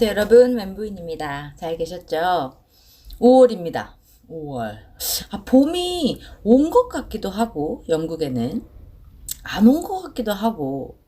안녕하세요 여러분 멘부인입니다. 잘 계셨죠? 5월입니다. 5월. 아 봄이 온 것 같기도 하고 영국에는 안 온 것 같기도 하고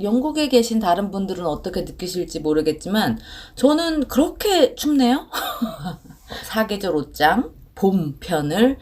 영국에 계신 다른 분들은 어떻게 느끼실지 모르겠지만 저는 그렇게 춥네요. 사계절 옷장 봄 편을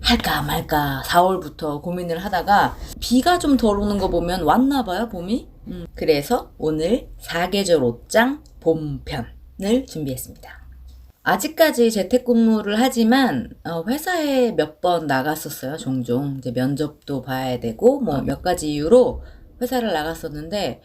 할까 말까 4월부터 고민을 하다가 비가 좀 덜 오는 거 보면 왔나 봐요 봄이. 음, 그래서 오늘 사계절 옷장 봄편을 준비했습니다. 아직까지 재택근무를 하지만 어, 회사에 몇 번 나갔었어요 종종 이제 면접도 봐야 되고 뭐 몇 가지 이유로 회사를 나갔었는데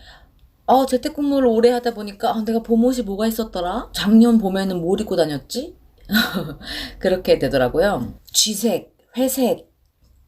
어, 재택근무를 오래 하다 보니까 아, 내가 봄옷이 뭐가 있었더라? 작년 봄에는 뭘 입고 다녔지? 그렇게 되더라고요. 쥐색, 회색,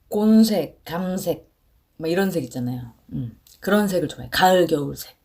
곤색, 감색, 막 이런 색 있잖아요. 음, 그런 색을 좋아해. 가을, 겨울색.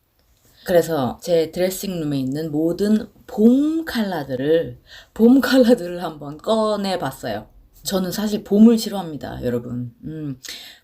그래서 제 드레싱룸에 있는 모든 봄 컬러들을, 봄 컬러들을 한번 꺼내 봤어요. 저는 사실 봄을 싫어합니다, 여러분. 음,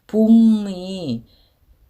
봄이,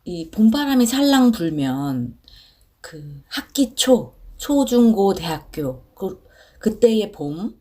이 봄바람이 살랑 불면, 그 학기 초, 초중고 대학교, 그, 그때의 봄,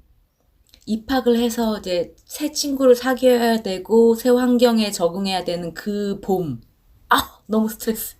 입학을 해서 이제 새 친구를 사귀어야 되고 새 환경에 적응해야 되는 그 봄. 아, 너무 스트레스.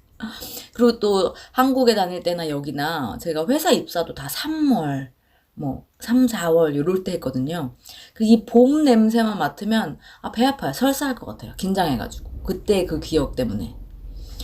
그리고 또 한국에 다닐 때나 여기나 제가 회사 입사도 다 3월, 뭐 3, 4월 요럴 때 했거든요. 그 이 봄 냄새만 맡으면 아, 배 아파요. 설사할 것 같아요. 긴장해가지고. 그때 그 기억 때문에.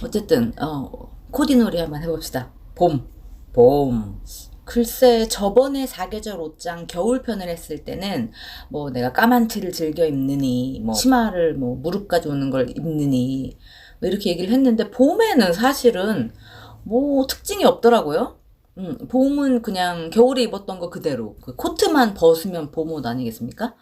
어쨌든 어, 코디놀이 한번 해봅시다. 봄. 봄. 글쎄 저번에 사계절 옷장 겨울편을 했을 때는 뭐 내가 까만 티를 즐겨 입느니 뭐 치마를 뭐 무릎까지 오는 걸 입느니 뭐 이렇게 얘기를 했는데 봄에는 사실은 뭐 특징이 없더라고요. 음, 봄은 그냥 겨울에 입었던 거 그대로 그 코트만 벗으면 봄옷 아니겠습니까?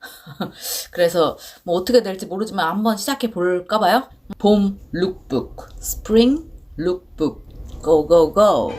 그래서 뭐 어떻게 될지 모르지만 한번 시작해 볼까 봐요. 봄 룩북, 스프링 룩북, 고고고.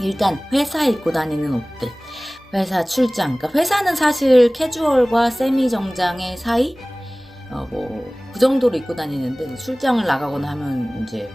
일단 회사 입고 다니는 옷들. 회사 출장. 그러니까 회사는 사실 캐주얼과 세미 정장의 사이? 어, 뭐, 그 정도로 입고 다니는데 출장을 나가거나 하면 이제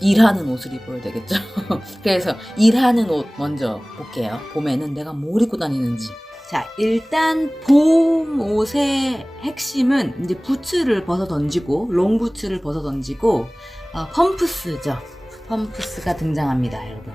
일하는 옷을 입어야 되겠죠. 그래서 일하는 옷 먼저 볼게요. 봄에는 내가 뭘 입고 다니는지. 자, 일단 봄 옷의 핵심은 이제 부츠를 벗어 던지고, 롱 부츠를 벗어 던지고, 어, 펌프스죠. 펌프스가 등장합니다, 여러분.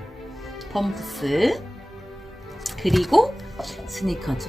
펌프스 그리고 스니커즈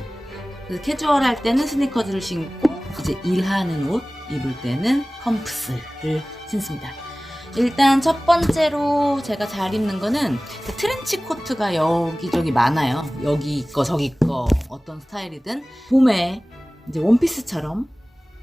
캐주얼 할 때는 스니커즈를 신고 이제 일하는 옷 입을 때는 펌프스를 신습니다. 일단 첫 번째로 제가 잘 입는 거는 그 트렌치 코트가 여기저기 많아요. 여기 거 저기 거 어떤 스타일이든. 봄에 이제 원피스처럼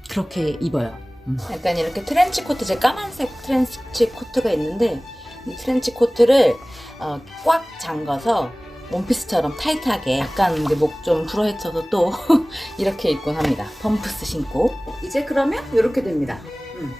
그렇게 입어요. 음. 약간 이렇게 트렌치 코트 제 까만색 트렌치 코트가 있는데 이 트렌치 코트를 어, 꽉 잠가서 원피스처럼 타이트하게 약간 목 좀 불어헤쳐서 또 이렇게 입곤 합니다. 펌프스 신고 이제 그러면 이렇게 됩니다. 음.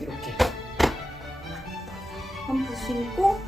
이렇게 펌프스 신고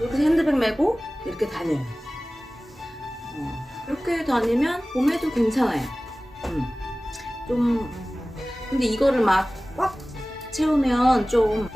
이렇게 핸드백 메고 이렇게 다녀요. 어, 이렇게 다니면 봄에도 괜찮아요. 음. 좀 근데 이거를 막 꽉 채우면 좀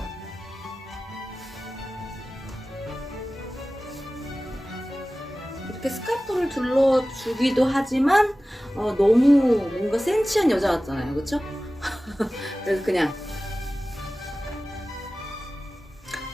이렇게 스카프를 둘러주기도 하지만 어, 너무 뭔가 센치한 여자 같잖아요, 그렇죠? 그래서 그냥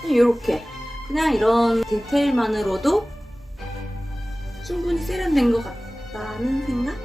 이렇게 그냥 이런 디테일만으로도 충분히 세련된 것 같다는 생각?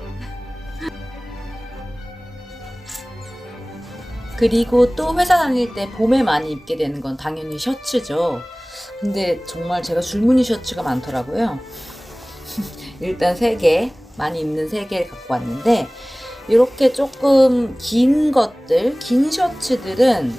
그리고 또 회사 다닐 때 봄에 많이 입게 되는 건 당연히 셔츠죠. 근데 정말 제가 줄무늬 셔츠가 많더라고요. 일단 3개, 많이 입는 3개 갖고 왔는데, 이렇게 조금 긴 것들, 긴 셔츠들은,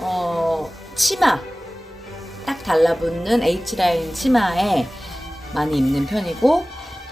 어, 치마, 딱 달라붙는 H라인 치마에 많이 입는 편이고,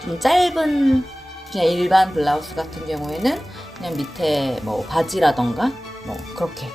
좀 짧은, 그냥 일반 블라우스 같은 경우에는 그냥 밑에 뭐 바지라던가, 뭐, 그렇게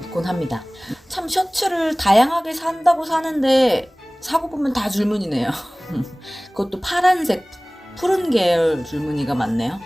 입곤 합니다. 참 셔츠를 다양하게 산다고 사는데, 사고 보면 다 줄무늬네요. 그것도 파란색, 푸른 계열 줄무늬가 많네요.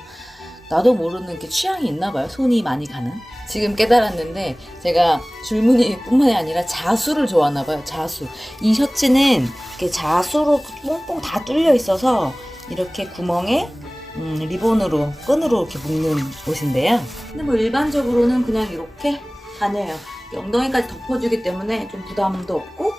나도 모르는 이렇게 취향이 있나 봐요. 손이 많이 가는. 지금 깨달았는데 제가 줄무늬뿐만이 아니라 자수를 좋아하나 봐요. 자수. 이 셔츠는 이렇게 자수로 뽕뽕 다 뚫려 있어서 이렇게 구멍에 음, 리본으로 끈으로 이렇게 묶는 옷인데요. 근데 뭐 일반적으로는 그냥 이렇게 다녀요. 이 엉덩이까지 덮어주기 때문에 좀 부담도 없고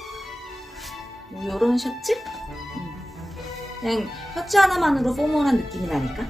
뭐 이런 셔츠? 음. 그냥 셔츠 하나만으로 포멀한 느낌이 나니까.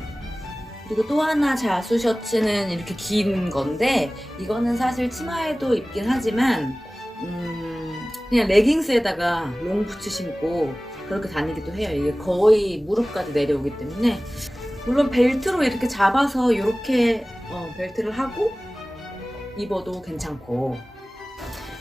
그리고 또 하나 자수 셔츠는 이렇게 긴 건데 이거는 사실 치마에도 입긴 하지만 음, 그냥 레깅스에다가 롱 부츠 신고 그렇게 다니기도 해요. 이게 거의 무릎까지 내려오기 때문에 물론 벨트로 이렇게 잡아서 이렇게 어, 벨트를 하고 입어도 괜찮고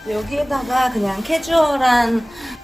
여기에다가 그냥 캐주얼한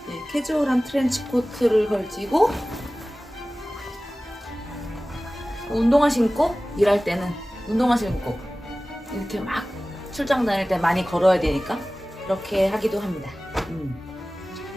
예, 캐주얼한 트렌치 코트를 걸치고 운동화 신고 일할 때는 운동화 신고 이렇게 막 출장 다닐 때 많이 걸어야 되니까 그렇게 하기도 합니다. 음.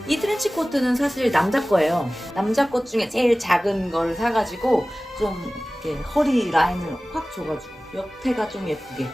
이 트렌치 코트는 사실 남자 거예요. 남자 것 중에 제일 작은 걸 사가지고 좀 이렇게 허리 라인을 확 줘가지고 옆태가 좀 예쁘게.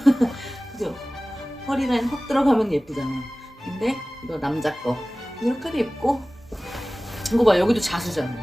그죠? 허리 라인 확 들어가면 예쁘잖아. 근데 이거 남자 거 이렇게도 예쁘고 이거 봐 여기도 자수잖아.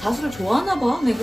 자수를 좋아하나 봐 내가.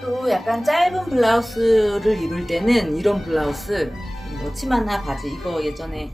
또 약간 짧은 블라우스를 입을 때는 이런 블라우스 이거 치마나 바지 이거 예전에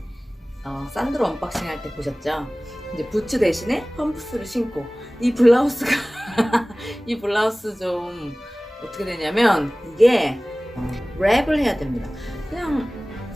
어, 산드로 언박싱 할 때 보셨죠? 이제 부츠 대신에 펌프스를 신고 이 블라우스가 이 블라우스 좀 어떻게 되냐면 이게 어, 랩을 해야 됩니다. 그냥,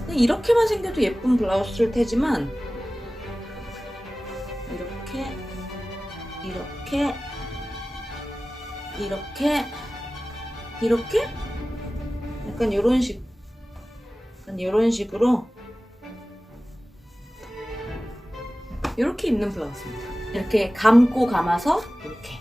그냥 이렇게만 생겨도 예쁜 블라우스일 테지만 이렇게 이렇게 이렇게 이렇게 약간 이런 식 약간 이런 식으로 이렇게 입는 블라우스입니다. 이렇게 감고 감아서 이렇게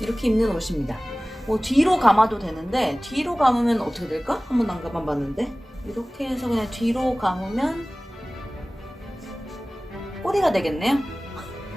이렇게 입는 옷입니다. 뭐 뒤로 감아도 되는데 뒤로 감으면 어떻게 될까? 한번 안 감아봤는데 이렇게 해서 그냥 뒤로 감으면 꼬리가 되겠네요.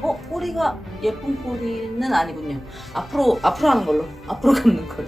어 꼬리가 예쁜 꼬리는 아니군요. 앞으로 앞으로 하는 걸로 앞으로 감는 걸로.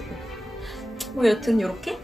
뭐 여튼 이렇게.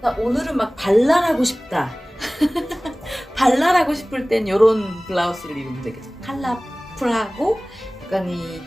나 오늘은 막 발랄하고 싶다. 발랄하고 싶을 땐 이런 블라우스를 입으면 되겠어. 컬러풀하고 약간 이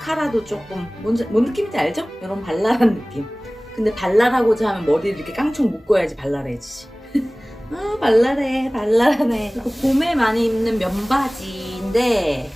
카라도 조금 뭔, 뭔 느낌인지 알죠? 이런 발랄한 느낌. 근데 발랄하고자 하면 머리를 이렇게 깡총 묶어야지 발랄해지지. 아 발랄해 발랄하네. 봄에 많이 입는 면바지인데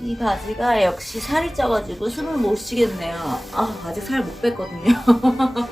이 바지가 역시 살이 쪄가지고 숨을 못 쉬겠네요. 아 아직 살 못 뺐거든요.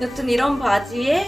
여튼 이런 바지에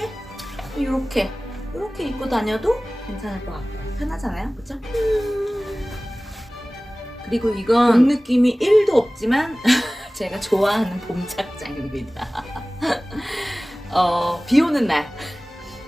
이렇게 이렇게 입고 다녀도 괜찮을 것 같고 편하잖아요, 그렇죠? 그리고 이건 봄 느낌이 1도 없지만 제가 좋아하는 봄 착장입니다. 어, 비 오는 날.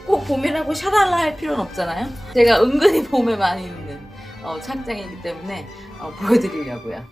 꼭 봄이라고 샤랄라 할 필요는 없잖아요. 제가 은근히 봄에 많이 입는 어, 착장이기 때문에 어, 보여드리려고요.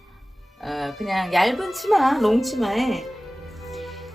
어, 그냥 얇은 치마, 롱 치마에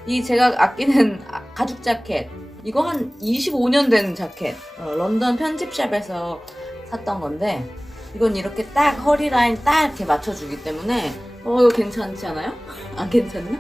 이 제가 아끼는 아- 가죽 자켓 이거 한 25년 된 자켓 어, 런던 편집샵에서 샀던 건데 이건 이렇게 딱 허리 라인 딱 이렇게 맞춰주기 때문에 어 이거 괜찮지 않아요? 안 괜찮나?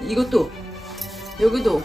이것도 여기도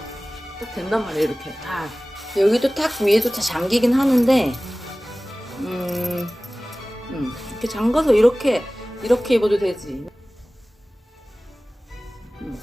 딱 된단 말이에요 이렇게 딱 여기도 딱 위에도 다 잠기긴 하는데 음, 음 이렇게 잠가서 이렇게 이렇게 입어도 되지 음.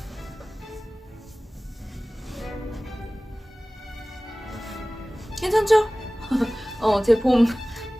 괜찮죠? 어, 제 봄,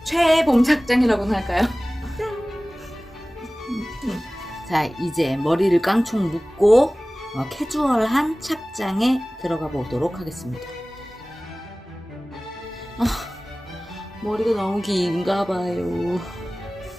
최애 봄 착장이라고는 할까요? 자, 이제 머리를 깡총 묶고 어, 캐주얼한 착장에 들어가 보도록 하겠습니다. 아, 머리가 너무 긴가 봐요.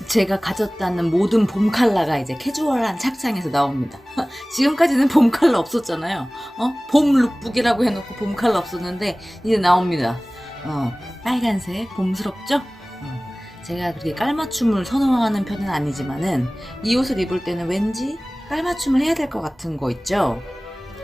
제가 가졌다는 모든 봄 컬러가 이제 캐주얼한 착장에서 나옵니다. 지금까지는 봄 컬러 없었잖아요. 어? 봄 룩북이라고 해놓고 봄 컬러 없었는데 이제 나옵니다. 어, 빨간색 봄스럽죠? 어, 제가 그렇게 깔맞춤을 선호하는 편은 아니지만은 이 옷을 입을 때는 왠지 깔맞춤을 해야 될 것 같은 거 있죠?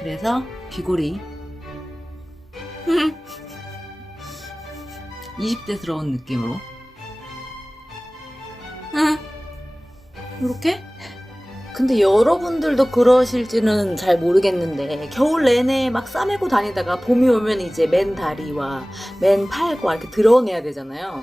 그래서 귀걸이 20대스러운 느낌으로 이렇게 근데 여러분들도 그러실지는 잘 모르겠는데 겨울 내내 막 싸매고 다니다가 봄이 오면 이제 맨 다리와 맨 팔과 이렇게 드러내야 되잖아요.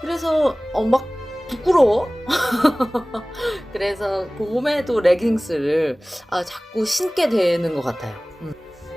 그래서 어, 막 부끄러워. 그래서 봄에도 레깅스를 아, 자꾸 신게 되는 것 같아요.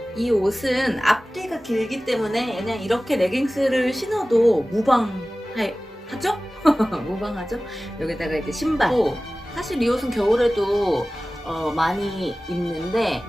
음. 이 옷은 앞뒤가 길기 때문에 그냥 이렇게 레깅스를 신어도 무방하죠? 무방하죠? 여기다가 이제 신발. 또 사실 이 옷은 겨울에도 어, 많이 입는데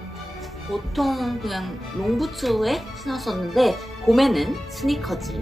보통 그냥 롱부츠에 신었었는데 봄에는 스니커즈.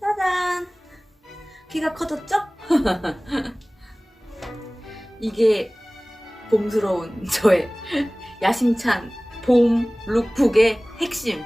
짜잔! 키가 커졌죠? 이게 봄스러운 저의 야심찬 봄 룩북의 핵심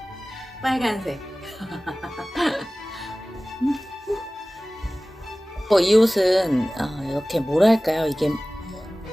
빨간색. 어, 이 옷은 어, 이렇게 뭐랄까요? 이게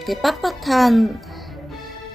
되게 빳빳한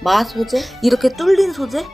마 소재? 이렇게 뚫린 소재?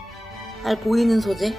잘 보이는 소재?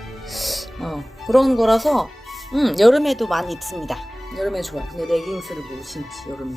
어, 그런 거라서 음, 여름에도 많이 입습니다. 여름에 좋아요. 근데 레깅스를 못 신지 여름에.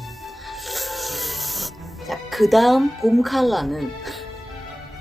자, 그 다음 봄 컬러는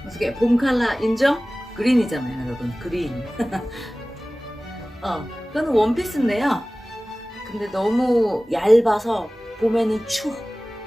어떻게 봄 컬러 인정? 그린이잖아요, 여러분. 그린. 어, 이거는 원피스인데요. 근데 너무 얇아서 봄에는 추워.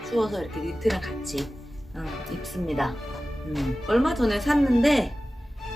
추워서 이렇게 니트랑 같이 어, 입습니다. 음, 얼마 전에 샀는데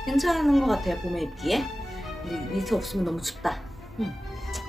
괜찮은 것 같아요, 봄에 입기에. 근데 니트 없으면 너무 춥다. 음.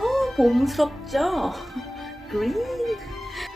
어, 봄스럽죠? 그린.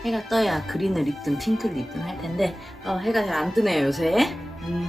해가 떠야 그린을 입든 핑크를 입든 할 텐데 어, 해가 잘 안 뜨네요 요새. 음,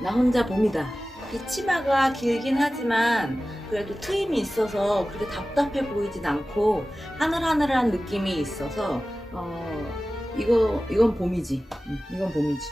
나 혼자 봄이다. 이 치마가 길긴 하지만 그래도 트임이 있어서 그렇게 답답해 보이진 않고 하늘하늘한 느낌이 있어서 어 이거 이건 봄이지. 음, 이건 봄이지.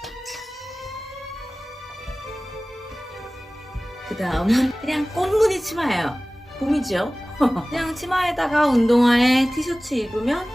그 다음은 그냥 꽃무늬 치마예요. 봄이죠. 그냥 치마에다가 운동화에 티셔츠 입으면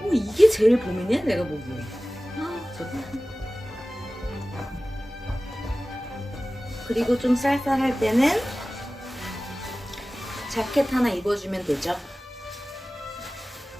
어 이게 제일 봄이네 내가 보기에. 아 좋다. 그리고 좀 쌀쌀할 때는 자켓 하나 입어주면 되죠.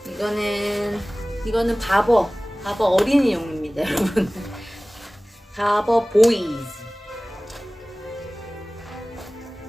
이거는 이거는 바버 바버 어린이용입니다, 여러분. 바버 보이즈.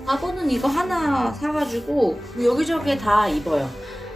바버는 이거 하나 사가지고 여기저기 다 입어요.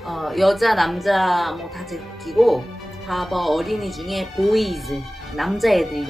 어, 여자 남자 뭐 다 제끼고 바버 어린이 중에 보이즈 남자애들용.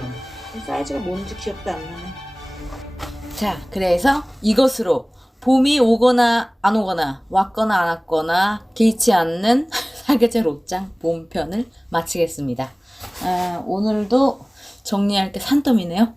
사이즈가 뭔지 기억도 안 나네. 자, 그래서 이것으로 봄이 오거나 안 오거나 왔거나 안 왔거나 개의치 않는 사계절 옷장 봄편을 마치겠습니다. 아, 오늘도 정리할 게 산더미네요.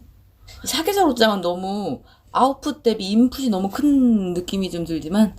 사계절 옷장은 너무 아웃풋 대비 인풋이 너무 큰 느낌이 좀 들지만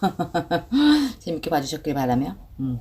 재밌게 봐주셨길 바라며 음.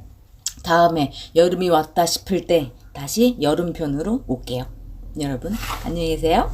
다음에 여름이 왔다 싶을 때 다시 여름편으로 올게요. 여러분 안녕히 계세요.